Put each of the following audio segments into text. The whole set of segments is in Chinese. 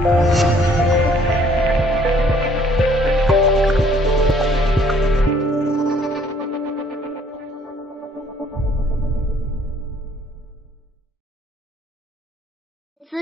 资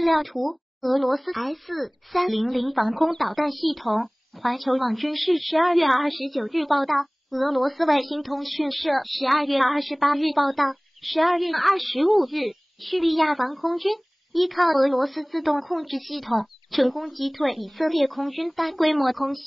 料图：俄罗斯 S 三零零防空导弹系统。环球网军事十二月二十九日报道，俄罗斯卫星通讯社十二月二十八日报道，十二月二十五日，叙利亚防空军依靠俄罗斯自动控制系统，成功击退以色列空军大规模空袭。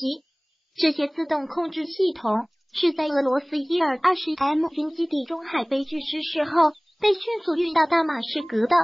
这些自动控制系统是在俄罗斯伊尔二十 M 军基地中海悲剧失事后，被迅速运到大马士革的。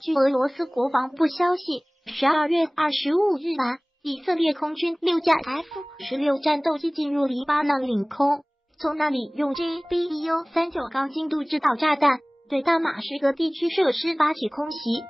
据俄罗斯国防部消息，十二月二十五日晚，以色列空军六架 F 十六战斗机进入黎巴嫩领空，从那里用 JBU 三九高精度制导炸弹对大马士革地区设施发起空袭。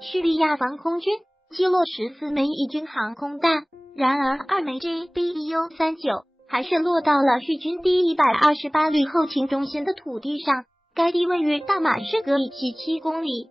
叙利亚防空军击落十四枚以军航空弹，然而二枚 JBU 三九还是落到了叙军第一百二十八旅后勤中心的土地上，该地位于大马士革以西七公里。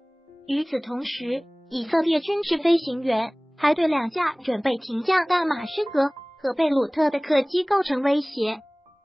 与此同时，以色列军事飞行员还对两架准备停降大马士革和贝鲁特的客机构成威胁。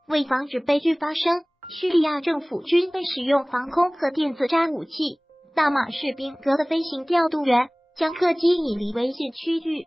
为防止悲剧发生，叙利亚政府军备使用防空和电子战武器。大马士兵格的飞行调度员将客机引离危险区域。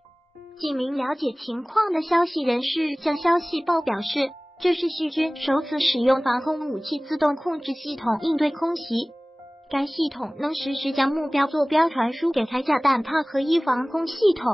几名了解情况的消息人士向消息报表示，这是叙军首次使用防空武器自动控制系统应对空袭。该系统能实时将目标坐标传输给铠甲弹炮合一防空系统。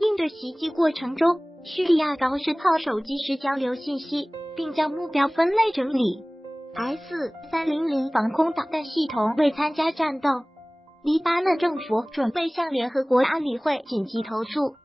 应对袭击过程中，叙利亚高射炮手及时交流信息，并将目标分类整理。S 三零零防空导弹系统未参加战斗。黎巴嫩政府准备向联合国安理会紧急投诉。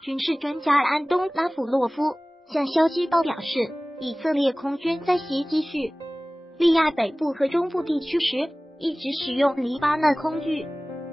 军事专家安东拉夫洛夫向消息报表示，以色列空军在袭击叙利亚北部和中部地区时。一直使用黎巴嫩空域。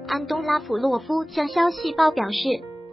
安东拉夫洛夫向消息报表示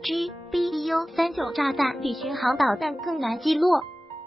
，GBU 三九炸弹比巡航导弹更难击落。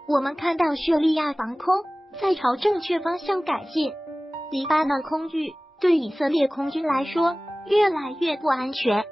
我们看到叙利亚防空在朝正确方向改进。黎巴嫩空域对以色列空军来说越来越不安全。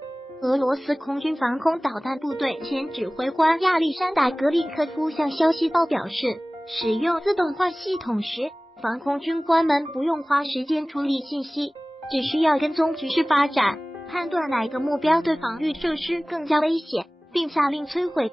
俄罗斯空军防空导弹部队前指挥官亚历山大格里科夫向消息报表示，使用自动化系统时。防空军官们不用花时间处理信息，只需要跟踪局势发展，判断哪个目标对防御设施更加危险，并下令摧毁。